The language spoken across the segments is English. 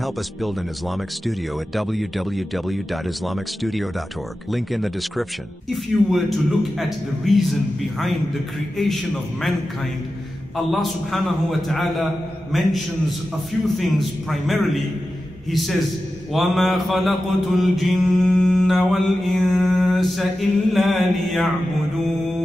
Help us build an Islamic studio at www.islamicstudio.org. Link in the description. If you were to look at the reason behind the creation of mankind, Allah subhanahu wa ta'ala mentions a few things primarily. He says, وَمَا خَلَقْتُ الْجِنَّ وَالْإِنسَ إِلَّا لِيَعْبُدُونَ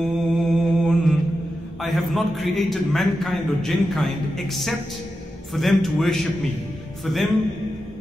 I have not created mankind or jinkind except for them to worship me, for them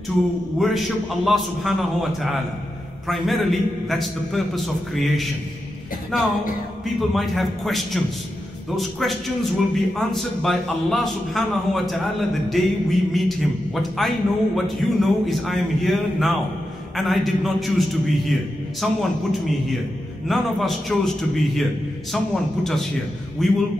to worship Allah subhanahu wa ta'ala. Primarily, that's the purpose of creation. Now, people might have questions. Those questions will be answered by Allah subhanahu wa ta'ala the day we meet Him. What I know, what you know is I am here now. And I did not choose to be here. Someone put me here. None of us chose to be here. Someone put us here. We will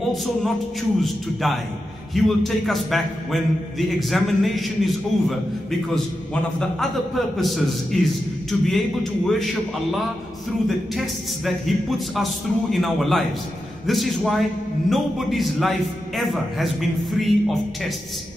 also not choose to die. He will take us back when the examination is over because one of the other purposes is to be able to worship Allah through the tests that He puts us through in our lives. This is why nobody's life ever has been free of tests.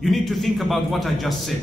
You need to think about what I just said.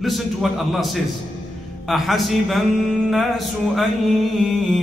Listen to what Allah says. أحسب الناس أن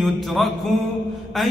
يتركوا أن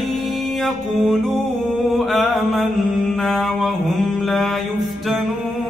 يقولوا آمنا وهم لا يفتنون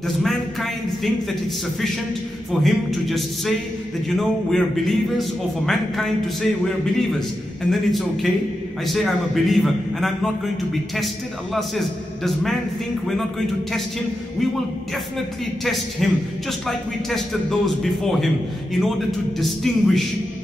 Does mankind think that it's sufficient for him to just say that you know we're believers or for mankind to say we're believers and then it's okay? I say I'm a believer and I'm not going to be tested. Allah says, does man think we're not going to test him? We will definitely test him just like we tested those before him in order to distinguish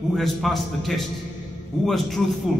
who has passed the test, who was truthful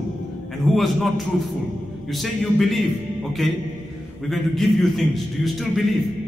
and who was not truthful. You say you believe, okay, we're going to give you things. Do you still believe?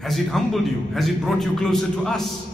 Has it humbled you? Has it brought you closer to us?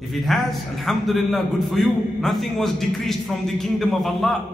If it has, Alhamdulillah, good for you. Nothing was decreased from the kingdom of Allah.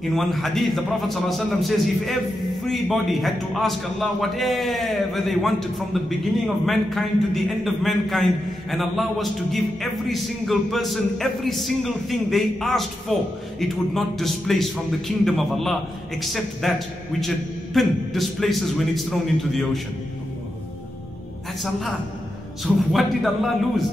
In one hadith, the Prophet ﷺ says, if everybody had to ask Allah whatever they wanted from the beginning of mankind to the end of mankind, and Allah was to give every single person every single thing they asked for, it would not displace from the kingdom of Allah except that which a pin displaces when it's thrown into the ocean. That's Allah. So what did Allah lose?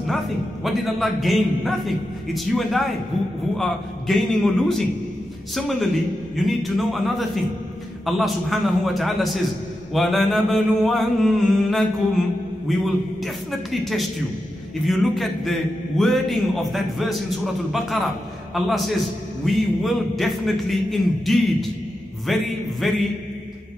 Nothing. What did Allah gain? Nothing. It's you and I who, who are gaining or losing. Similarly, you need to know another thing. Allah subhanahu wa ta'ala says, وَلَنَبْلُوَنَّكُمْ We will definitely test you. If you look at the wording of that verse in Surah Al-Baqarah, Allah says, we will definitely indeed very, very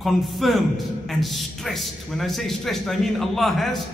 confirmed and stressed. When I say stressed, I mean Allah has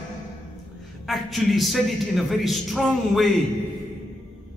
actually said it in a very strong way.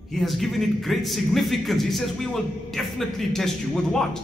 he has given it great significance. He says, We will definitely test you with what?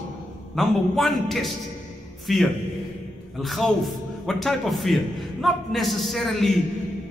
Number one test fear. Al khawf. What type of fear? Not necessarily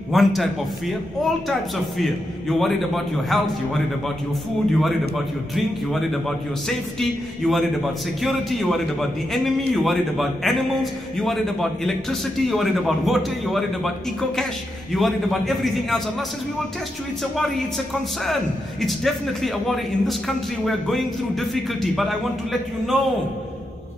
one type of fear, all types of fear. You're worried about your health, you're worried about your food, you're worried about your drink, you're worried about your safety, you're worried about security, you're worried about the enemy, you're worried about animals, you're worried about electricity, you're worried about water, you're worried about EcoCash, you're worried about everything else. Allah says, we will test you. It's a worry, it's a concern. It's definitely a worry. In this country, we're going through difficulty, but I want to let you know,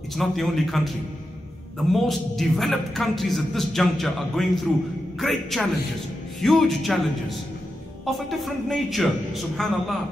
it's not the only country. The most developed countries at this juncture are going through great challenges, huge challenges of a different nature. Subhanallah.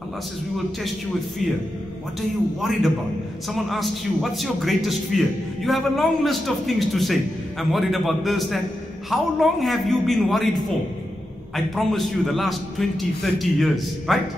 Allah says, we will test you with fear. What are you worried about? Someone asks you, what's your greatest fear? You have a long list of things to say. I'm worried about this, that. How long have you been worried for? I promise you the last 20, 30 years, right?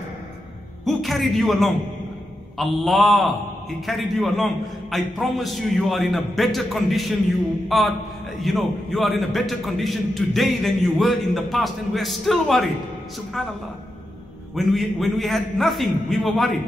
Who carried you along? Allah. He carried you along. I promise you, you are in a better condition. You are you know, you are in a better condition today than you were in the past and we're still worried. Subhanallah. When we, when we had nothing, we were worried.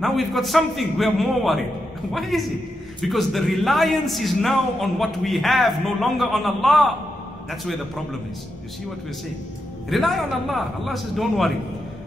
Now we've got something, we're more worried. Why is it? Because the reliance is now on what we have, no longer on Allah. That's where the problem is. You see what we're saying? Rely on Allah. Allah says, don't worry.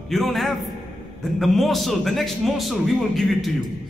You don't have the, the morsel, the next morsel, we will give it to you.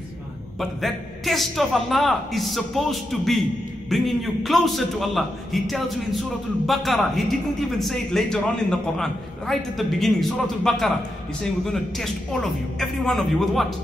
But that test of Allah is supposed to be bringing you closer to Allah. He tells you in Surah Al-Baqarah, he didn't even say it later on in the Quran, right at the beginning, Surah Al-Baqarah, he's saying we're going to test all of you, every one of you with what?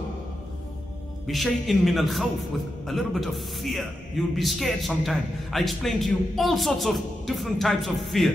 بشيء من الخوف with a little bit of fear. You'll be scared sometimes. I explained to you all sorts of different types of fear.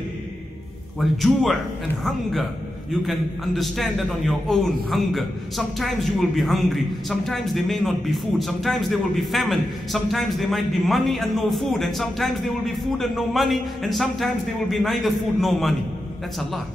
والجوع and hunger. you can understand that on your own hunger. Sometimes you will be hungry. Sometimes there may not be food. Sometimes there will be famine. Sometimes there might be money and no food. And sometimes there will be food and no money. And sometimes there will be neither food nor money. That's Allah.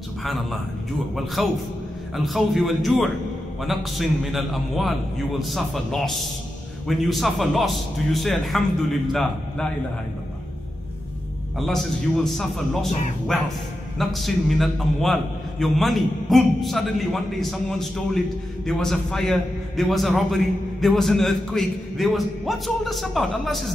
Subhanallah. Al-ju' wal-khawf. al-khawf wal-ju' wa naqsin min al-amwal. You will suffer loss. When you suffer loss, do you say Alhamdulillah? La ilaha illallah. Allah says you will suffer loss of wealth. Naqsin minal amwal. Your money, boom, suddenly one day someone stole it. There was a fire, there was a robbery, there was an earthquake, there was... What's all this about? Allah says,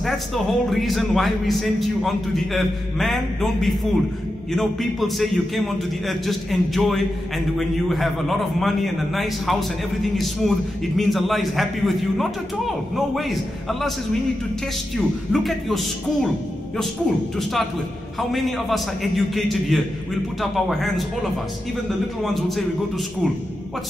that's the whole reason why we sent you onto the earth. Man, don't be fooled. You know, people say you came onto the earth, just enjoy. And when you have a lot of money and a nice house and everything is smooth, it means Allah is happy with you. Not at all. No ways. Allah says we need to test you. Look at your school. Your school to start with. How many of us are educated here? We'll put up our hands, all of us. Even the little ones would say we go to school. What's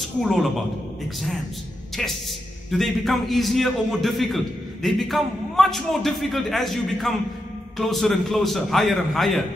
school all about? Exams, tests. Do they become easier or more difficult? They become much more difficult as you become closer and closer, higher and higher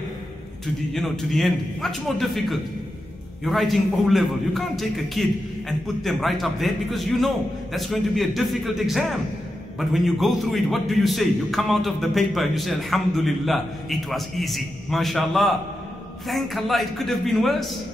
to the, you know, to the end. Much more difficult. You're writing O level. You can't take a kid and put them right up there because you know that's going to be a difficult exam. But when you go through it, what do you say? You come out of the paper and you say, Alhamdulillah, it was easy. MashaAllah. Thank Allah, it could have been worse.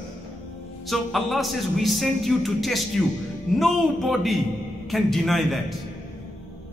So Allah says, we sent you to test you. Nobody can deny that.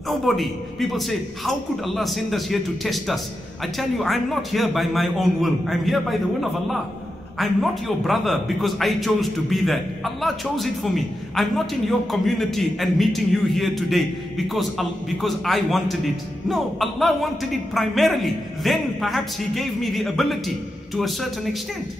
Nobody. People say, how could Allah send us here to test us? I tell you, I'm not here by my own will. I'm here by the will of Allah. I'm not your brother because I chose to be that. Allah chose it for me. I'm not in your community and meeting you here today because, because I wanted it. No, Allah wanted it primarily. Then perhaps He gave me the ability to a certain extent.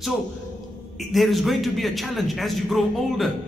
So there is going to be a challenge as you grow older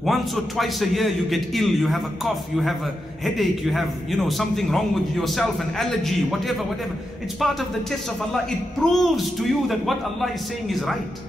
Once or twice a year you get ill, you have a cough, you have a headache, you have, you know, something wrong with yourself, an allergy, whatever, whatever. It's part of the test of Allah. It proves to you that what Allah is saying is right.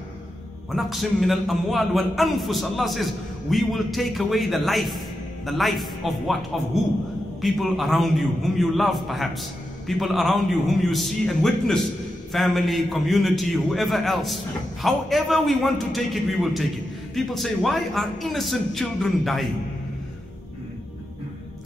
وَنَقْسِم مِّنَ الْأَمْوَالِ وَالْأَنفُسِ Allah says, we will take away the life. The life of what? Of who? People around you, whom you love perhaps. People around you whom you see and witness. Family, community, whoever else. However we want to take it, we will take it. People say, why are innocent children dying?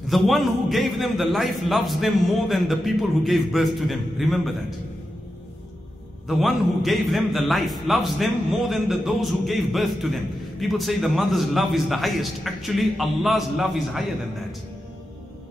The one who gave them the life loves them more than the people who gave birth to them. Remember that. The one who gave them the life loves them more than the, those who gave birth to them. People say the mother's love is the highest. Actually, Allah's love is higher than that.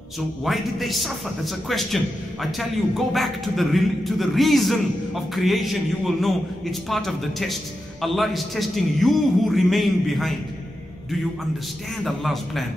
So why did they suffer? That's a question. I tell you, go back to the, to the reason of creation. You will know it's part of the test. Allah is testing you who remain behind. Do you understand Allah's plan?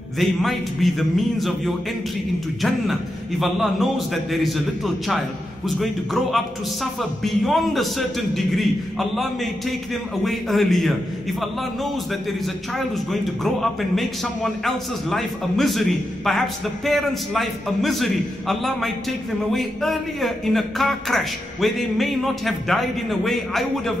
They might be the means of your entry into Jannah. If Allah knows that there is a little child who's going to grow up to suffer beyond a certain degree, Allah may take them away earlier. If Allah knows that there is a child who's going to grow up and make someone else's life a misery, perhaps the parent's life a misery, Allah might take them away earlier in a car crash where they may not have died in a way I would have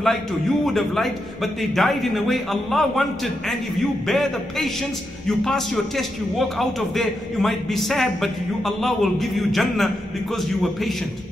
liked or you would have liked, but they died in a way Allah wanted. And if you bear the patience, you pass your test, you walk out of there, you might be sad, but you Allah will give you Jannah because you were patient.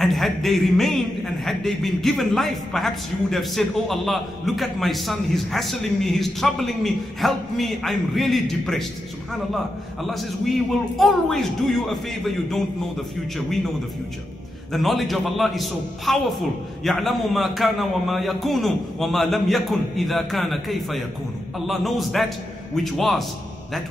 And had they remained and had they been given life, perhaps you would have said, Oh Allah, look at my son, he's hassling me, he's troubling me, help me, I'm really depressed. Subhanallah. Allah says, We will always do you a favor, you don't know the future, we know the future. The knowledge of Allah is so powerful. يَعْلَمُ مَا كَانَ وَمَا يَكُونُ وَمَا لَمْ يَكُنْ إِذَا كَانَ كَيْفَ يَكُونُ Allah knows that which was, that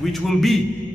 which will be.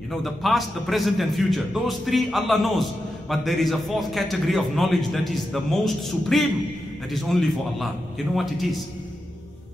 You know, the past, the present and future. Those three Allah knows. But there is a fourth category of knowledge that is the most supreme, that is only for Allah. You know what it is?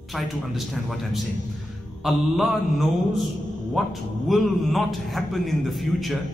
Try to understand what I'm saying. Allah knows what will not happen in the future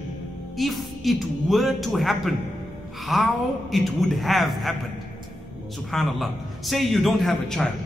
if it were to happen, how it would have happened. Subhanallah. Say you don't have a child.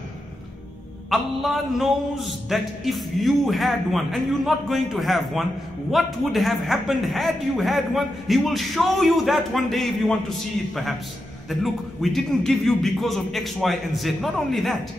Allah knows that if you had one and you're not going to have one, what would have happened had you had one? He will show you that one day if you want to see it perhaps. That look, we didn't give you because of X, Y, and Z. Not only that,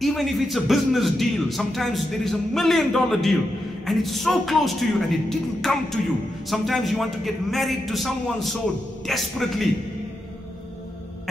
Even if it's a business deal, sometimes there is a million dollar deal and it's so close to you and it didn't come to you. Sometimes you want to get married to someone so desperately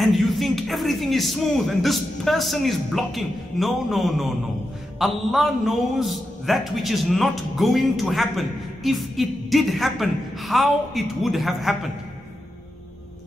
and you think everything is smooth and this person is blocking. No, no, no, no. Allah knows that which is not going to happen. If it did happen, how it would have happened.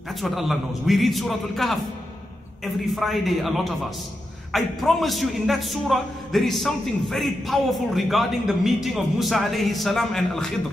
That's what Allah knows. We read Surah Al-Kahf every Friday, a lot of us. I promise you in that surah, there is something very powerful regarding the meeting of Musa alayhi salam and Al-Khidr.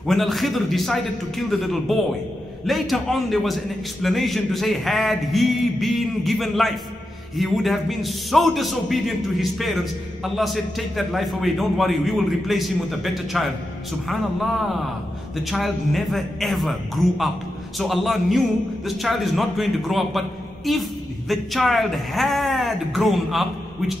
When Al-Khidr decided to kill the little boy, Later on, there was an explanation to say, had he been given life, he would have been so disobedient to his parents. Allah said, take that life away. Don't worry. We will replace him with a better child. Subhanallah. The child never ever grew up. So Allah knew this child is not going to grow up. But if the child had grown up, which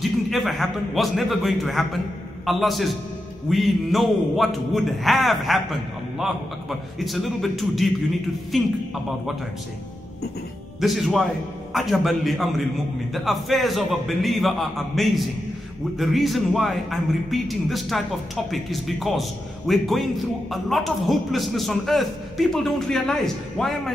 didn't ever happen, was never going to happen, Allah says, we know what would have happened. Allahu Akbar. It's a little bit too deep. You need to think about what I'm saying. this is why ajaballi amril mu'min. The affairs of a believer are amazing. The reason why I'm repeating this type of topic is because we're going through a lot of hopelessness on earth. People don't realize, why am I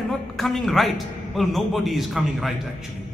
not coming right? Well, nobody is coming right actually.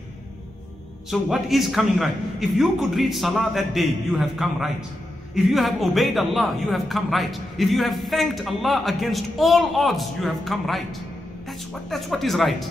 So what is coming right? If you could read Salah that day, you have come right. If you have obeyed Allah, you have come right. If you have thanked Allah against all odds, you have come right. That's what, that's what is right.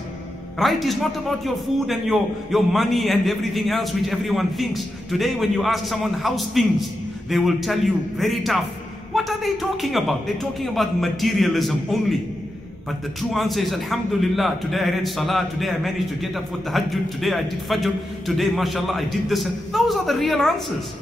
Right is not about your food and your, your money and everything else which everyone thinks. Today when you ask someone how's things, they will tell you very tough. What are they talking about? They're talking about materialism only. But the true answer is Alhamdulillah. Today I read Salah. Today I managed to get up for Tahajjud. Today I did Fajr. Today, mashallah, I did this. And those are the real answers.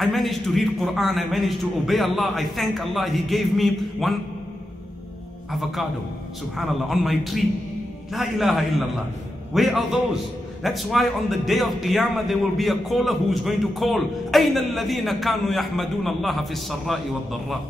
I managed to read Quran, I managed to obey Allah, I thank Allah, He gave me one avocado, subhanallah, on my tree. La ilaha illallah. Where are those? That's why on the day of Qiyamah there will be a caller who is going to call أين الذين كانوا يحمدون الله في السراء والضراء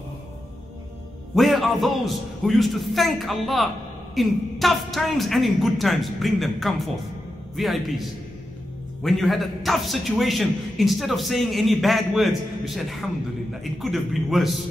Where are those who used to thank Allah in tough times and in good times? Bring them, come forth. VIPs. When you had a tough situation, instead of saying any bad words, you said, Alhamdulillah, it could have been worse.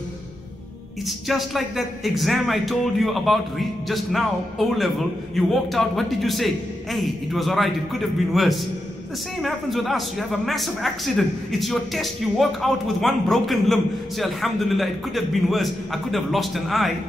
It's just like that exam I told you about just now, O level. You walked out, what did you say? Hey, it was alright, it could have been worse. The same happens with us. You have a massive accident. It's your test. You walk out with one broken limb. Say, Alhamdulillah, it could have been worse. I could have lost an eye.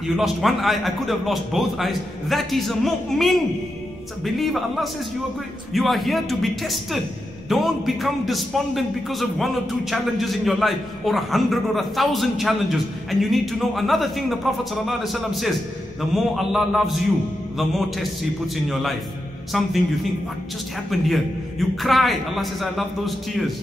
You lost one eye. I could have lost both eyes. That is a mu'min. It's a believer. Allah says you are you are here to be tested. Don't become despondent because of one or two challenges in your life or a hundred or a thousand challenges. And you need to know another thing the Prophet says, the more Allah loves you, the more tests He puts in your life. Something you think, what just happened here? You cry. Allah says, I love those tears.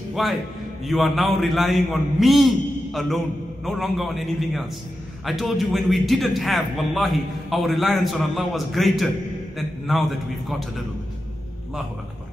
Why? You are now relying on me alone, no longer on anything else. I told you when we didn't have, wallahi, our reliance on Allah was greater that now that we've got a little bit. Allahu Akbar.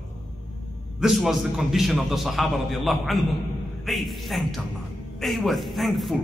This was the condition of the Sahaba radiallahu anhum. They thanked Allah. They were thankful.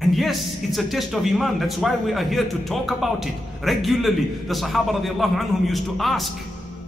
And yes, it's a test of Iman. That's why we are here to talk about it regularly. The Sahaba radiallahu anhum used to ask,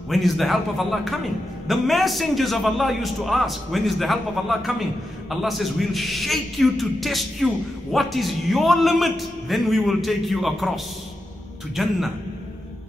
when is the help of Allah coming? The messengers of Allah used to ask, when is the help of Allah coming? Allah says, we'll shake you to test you. What is your limit? Then we will take you across to Jannah.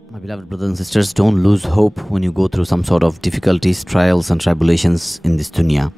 My beloved brothers and sisters, don't lose hope when you go through some sort of difficulties, trials, and tribulations in this dunya.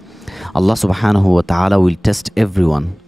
Allah subhanahu wa ta'ala will test everyone.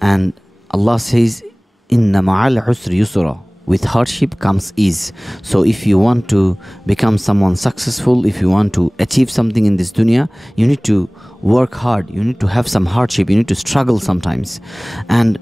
And Allah says, Inna ma'al usri yusra. With hardship comes ease. So if you want to become someone successful, if you want to achieve something in this dunya, you need to work hard. You need to have some hardship. You need to struggle sometimes. And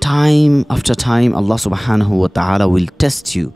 time after time Allah subhanahu wa ta'ala will test you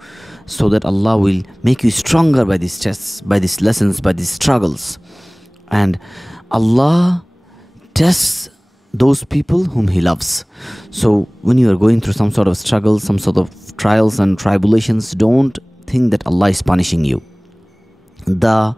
so that Allah will make you stronger by these tests, by these lessons, by these struggles. And Allah tests those people whom He loves. So when you are going through some sort of struggle, some sort of trials and tribulations, don't think that Allah is punishing you. The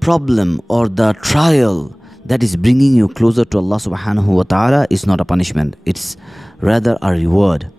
problem or the trial that is bringing you closer to Allah subhanahu wa ta'ala is not a punishment. It's rather a reward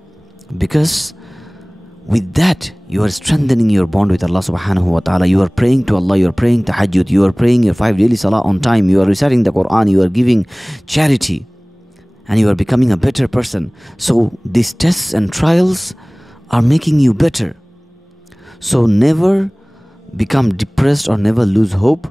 because with that you are strengthening your bond with Allah subhanahu wa ta'ala. You are praying to Allah, you are praying tahajjud, you are praying your five daily salah on time, you are reciting the Quran, you are giving charity, and you are becoming a better person. So these tests and trials are making you better. So never become depressed or never lose hope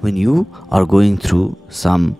when you are going through some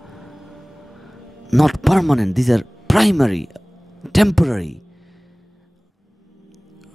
not permanent, these are primary, temporary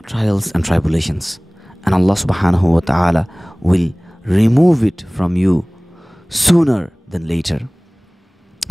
trials and tribulations. And Allah subhanahu wa ta'ala will remove it from you sooner than later.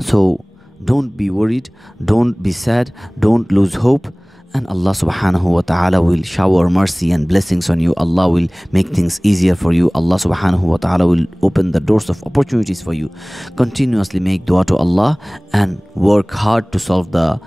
So don't be worried, don't be sad, don't lose hope. And Allah subhanahu wa ta'ala will shower mercy and blessings on you. Allah will make things easier for you. Allah subhanahu wa ta'ala will open the doors of opportunities for you. Continuously make dua to Allah and work hard to solve the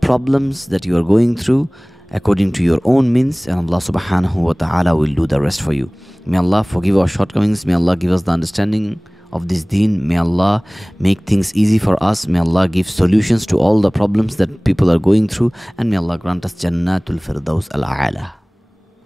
problems that you are going through according to your own means and Allah subhanahu wa ta'ala will do the rest for you. May Allah forgive our shortcomings. May Allah give us the understanding of this deen. May Allah make things easy for us. May Allah give solutions to all the problems that people are going through. And may Allah grant us Jannatul Firdaus al-A'la.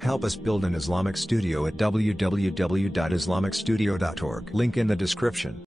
Help us build an Islamic studio at www.islamicstudio.org. Link in the description.